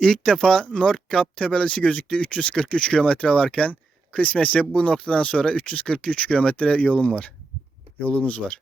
İlk defa Nordkap tabelası gözüktü 343 kilometre varken kısmetse bu noktadan sonra 343 kilometre yolum var. Yolumuz var.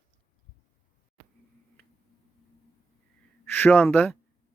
Şu anda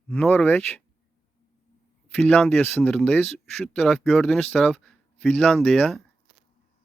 Norveç Finlandiya sınırındayız. Şu taraf gördüğünüz taraf Finlandiya.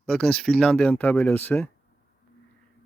Bakın Finlandiya'nın tabelası.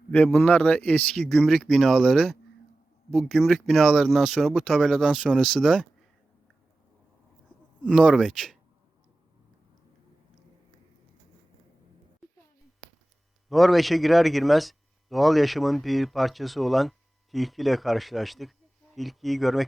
Ve bunlar da eski gümrük binaları. Bu gümrük binalarından sonra bu tabeladan sonrası da Norveç. Norveç'e girer girmez doğal yaşamın bir parçası olan tilkiyle karşılaştık. Tilkiyi görmek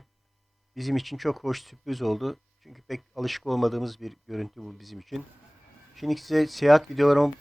bizim için çok hoş sürpriz oldu. Çünkü pek alışık olmadığımız bir görüntü bu bizim için. Şimdi size seyahat videolarım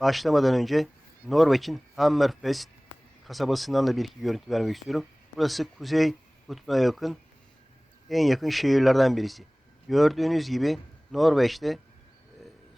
başlamadan önce Norveç'in Hammerfest kasabasından da bir iki görüntü vermek istiyorum. Burası Kuzey Kutbu'na yakın en yakın şehirlerden birisi. Gördüğünüz gibi Norveç'te e,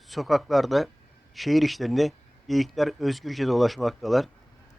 sokaklarda, şehir işlerinde geyikler özgürce dolaşmaktalar.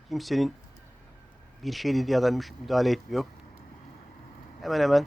Kimsenin bir şey dediği adam müdahale etmiyor. Hemen hemen e,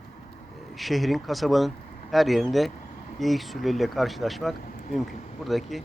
şehrin, kasabanın her yerinde geyik sürüleriyle karşılaşmak mümkün. Buradaki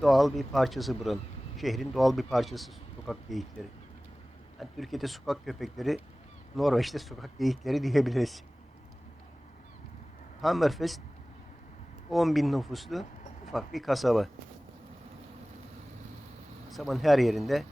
doğal bir parçası buranın. Şehrin doğal bir parçası sokak geyikleri. Yani Türkiye'de sokak köpekleri, Norveç'te sokak geyikleri diyebiliriz. Hammerfest 10 bin nüfuslu ufak bir kasaba. Kasabanın her yerinde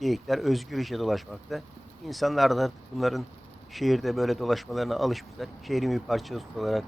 geyikler özgürce dolaşmakta. İnsanlar da bunların şehirde böyle dolaşmalarına alışmışlar. Şehrin bir parçası olarak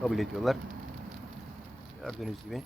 kabul ediyorlar. Gördüğünüz gibi.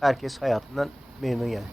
Herkes hayatından memnun yani.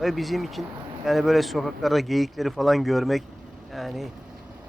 Ve bizim için yani böyle sokaklarda geyikleri falan görmek yani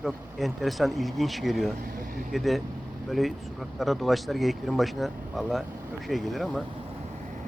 çok enteresan, ilginç geliyor. Yani Türkiye'de böyle sokaklarda dolaşlar geyiklerin başına valla çok şey gelir ama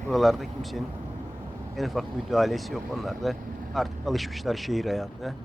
buralarda kimsenin en ufak müdahalesi yok. Onlar da artık alışmışlar şehir hayatına.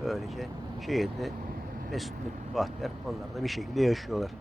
Böylece şehirde mesut bahtiyar onlar da bir şekilde yaşıyorlar.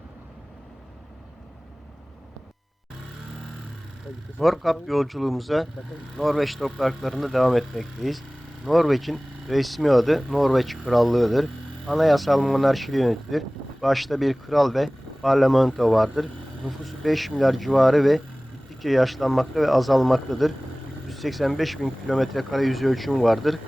Nordkap yolculuğumuza Norveç topraklarında devam etmekteyiz. Norveç'in resmi adı Norveç Krallığı'dır. Anayasal monarşiyle yönetilir. Başta bir kral ve parlamento vardır. Nüfusu 5 milyar civarı ve gittikçe yaşlanmakta ve azalmaktadır. 185 bin kilometre kare yüz ölçümü vardır.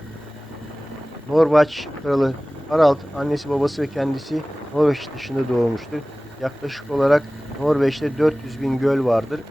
Norveç kralı Harald, annesi babası ve kendisi Norveç dışında doğmuştur. Yaklaşık olarak Norveç'te 400 bin göl vardır.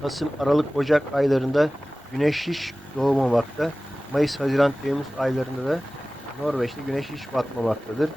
Kasım, Aralık, Ocak aylarında güneş hiç doğmamakta. Mayıs, Haziran, Temmuz aylarında da Norveç'te güneş hiç batmamaktadır.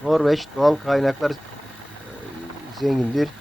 Norveç doğal kaynaklar e, zengindir.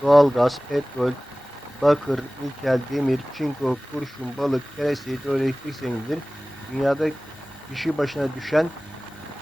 Doğal gaz, petrol, bakır, nikel, demir, çinko, kurşun, balık, kereste, hidroelektrik zengindir. Dünyada kişi başına düşen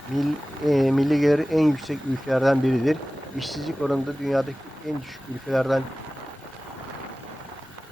mil, e, milli geliri en yüksek ülkelerden biridir. İşsizlik oranında dünyadaki en düşük ülkelerden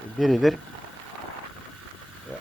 biridir.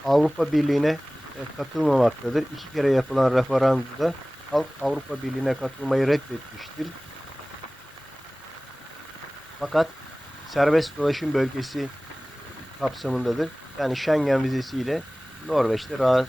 Avrupa Birliği'ne e, katılmamaktadır. İki kere yapılan referandumda halk Avrupa Birliği'ne katılmayı reddetmiştir. Fakat serbest dolaşım bölgesi kapsamındadır. Yani Schengen vizesiyle Norveç'te rahat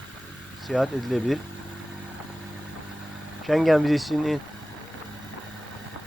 seyahat edilebilir. Schengen vizesinin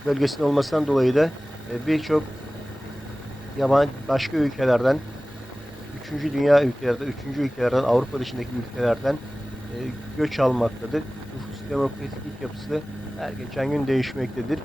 bölgesinde olmasından dolayı da e, birçok yabancı başka ülkelerden üçüncü dünya ülkelerden, üçüncü ülkelerden, Avrupa dışındaki ülkelerden e, göç almaktadır. Nüfus demografik yapısı her geçen gün değişmektedir.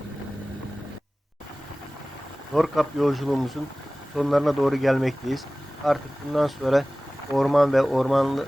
Norkap yolculuğumuzun sonlarına doğru gelmekteyiz. Artık bundan sonra orman ve ormanlık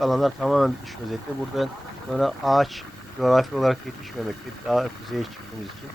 alanlar tamamen bitmiş vaziyette. Buradan sonra ağaç coğrafi olarak yetişmemektedir. Daha kuzeye çıktığımız için.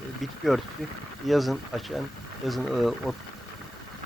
E, bitki örtüsü yazın açan, yazın e, ot,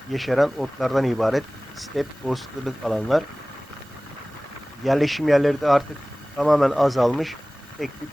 yeşeren otlardan ibaret step bozkırlık alanlar. Yerleşim yerleri de artık tamamen azalmış. Tek tük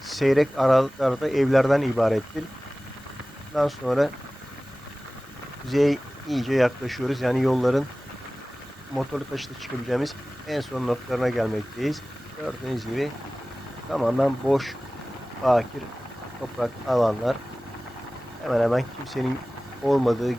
seyrek aralıklarda evlerden ibarettir. Bundan sonra kuzeye iyice yaklaşıyoruz. Yani yolların motorlu taşıtla çıkabileceğimiz en son noktalarına gelmekteyiz. Gördüğünüz gibi tamamen boş, bakir toprak alanlar. Hemen hemen kimsenin olmadığı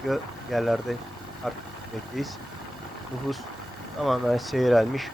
yerlerde artık gitmekteyiz. Nüfus tamamen seyrelmiş.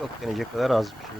Yok denecek kadar az bir şey.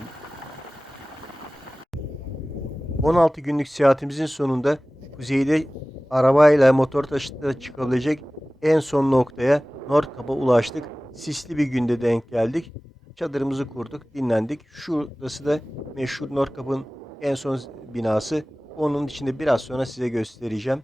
16 günlük seyahatimizin sonunda kuzeyde arabayla motor taşıtla çıkabilecek en son noktaya Nordkap'a ulaştık. Sisli bir günde denk geldik. Çadırımızı kurduk, dinlendik. Şurası da meşhur Nordkap'ın en son binası. Onun içinde biraz sonra size göstereceğim.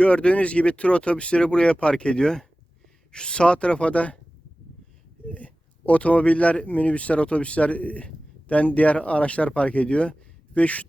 Gördüğünüz gibi tur otobüsleri buraya park ediyor. Şu sağ tarafa da e, otomobiller, minibüsler, otobüslerden diğer araçlar park ediyor. Ve şu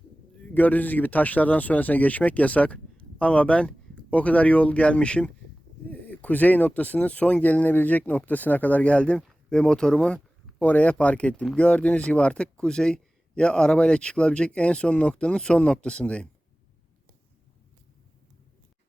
gördüğünüz gibi taşlardan sonrasına geçmek yasak. Ama ben o kadar yol gelmişim. e, Kuzey noktasının son gelinebilecek noktasına kadar geldim ve motorumu oraya park ettim. Gördüğünüz gibi artık kuzey ya arabayla çıkılabilecek en son noktanın son noktasındayım.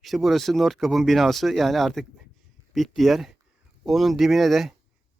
İşte burası Nordkap'ın binası. Yani artık bitti yer. Onun dibine de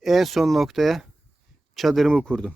en son noktaya çadırımı kurdum.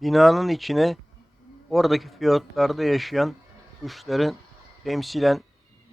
Binanın içine oradaki fiyatlarda yaşayan kuşların temsilen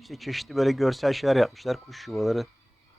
işte çeşitli böyle görsel şeyler yapmışlar. Kuş yuvaları,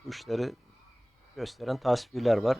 kuşları gösteren tasvirler var.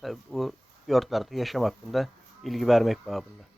Tabii bu fiyortlarda yaşam hakkında bilgi vermek babında.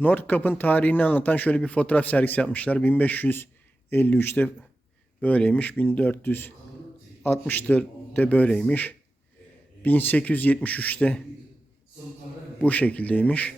Nordkap'ın tarihini anlatan şöyle bir fotoğraf sergisi yapmışlar. 1553'te böyleymiş. 1464'te böyleymiş. 1873'te bu şekildeymiş.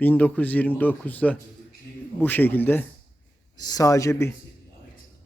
1929'da bu şekilde sadece bir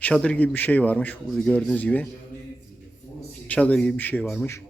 çadır gibi bir şey varmış. Burada gördüğünüz gibi çadır gibi bir şey varmış.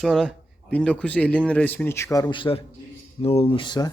Sonra 1950'nin resmini çıkarmışlar. Ne olmuşsa.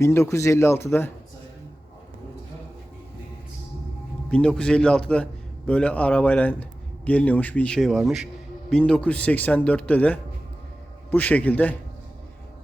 1956'da 1956'da böyle arabayla geliniyormuş bir şey varmış. 1984'te de bu şekilde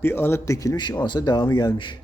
bir anıt dikilmiş. Ondan devamı gelmiş.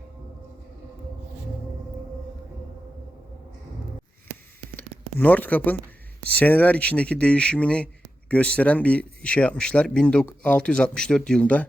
Nordkap'ın seneler içindeki değişimini gösteren bir şey yapmışlar. 1664 yılında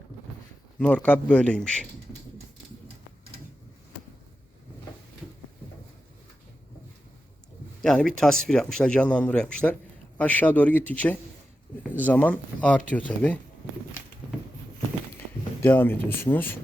Nordkap böyleymiş. Yani bir tasvir yapmışlar, canlandırma yapmışlar. Aşağı doğru gittikçe zaman artıyor tabi. Devam ediyorsunuz.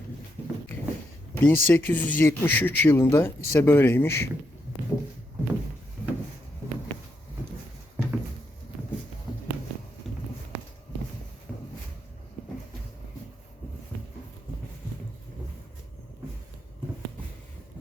1873 yılında ise böyleymiş.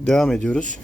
Devam ediyoruz.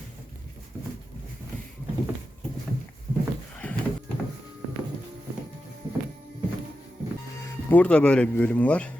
Burada böyle bir bölüm var.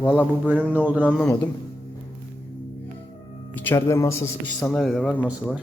Valla bu bölümün ne olduğunu anlamadım. İçeride masa, sandalyeler var, masa var.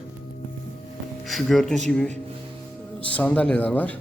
Şu gördüğünüz gibi sandalyeler var.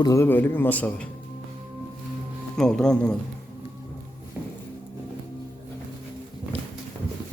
Burada da böyle bir masa var. Ne olduğunu anlamadım.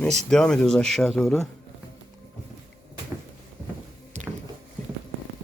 Neyse devam ediyoruz aşağı doğru.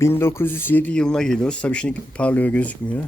1907 yılına geliyoruz. Tabii şimdi parlıyor gözükmüyor.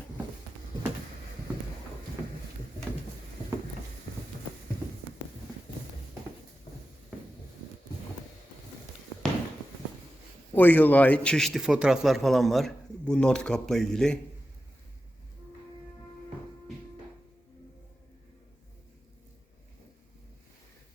O yıla ait çeşitli fotoğraflar falan var. Bu Nordkap'la ilgili.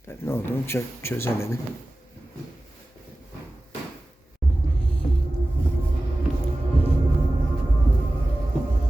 Tabii ne olduğunu çok çözemedim.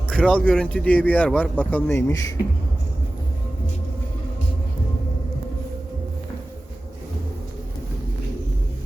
Kral Görüntü diye bir yer var. Bakalım neymiş.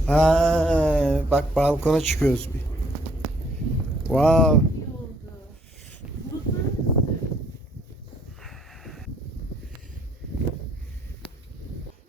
Ha, bak balkona çıkıyoruz bir. Wow.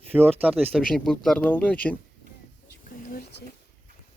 Fiyortlarda establishing bulutlardan olduğu için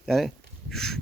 yani şu,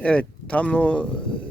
evet tam o e,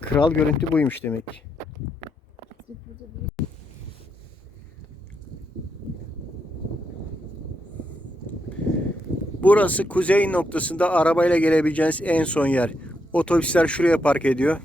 kral görüntü buymuş demek ki. Burası kuzey noktasında arabayla gelebileceğiniz en son yer. Otobüsler şuraya park ediyor.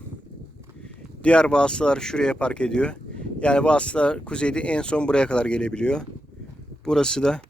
Diğer vasıtalar şuraya park ediyor. Yani vasıtalar kuzeyde en son buraya kadar gelebiliyor. Burası da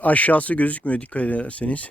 aşağısı gözükmüyor dikkat ederseniz.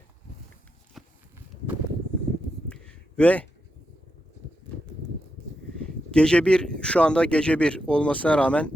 Ve gece bir şu anda gece bir olmasına rağmen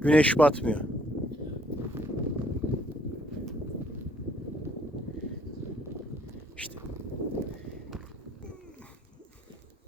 güneş batmıyor. İşte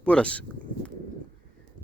burası.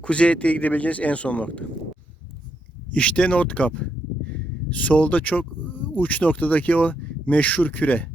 Kuzeye gidebileceğiniz en son nokta. İşte Nordkap. Solda çok uç noktadaki o meşhur küre.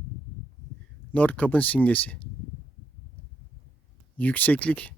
Nordkap'ın simgesi. Yükseklik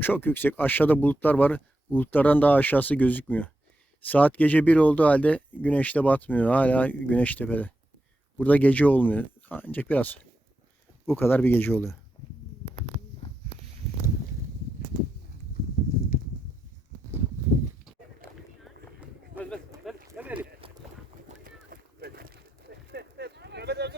çok yüksek. Aşağıda bulutlar var. Bulutlardan daha aşağısı gözükmüyor. Saat gece 1 olduğu halde güneşte batmıyor. Hala güneş tepede. Burada gece olmuyor. Ancak biraz bu kadar bir gece oluyor.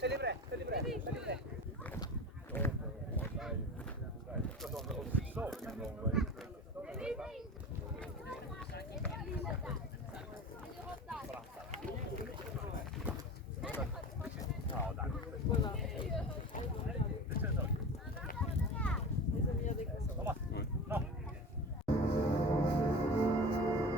Celebra, celebra, celebra.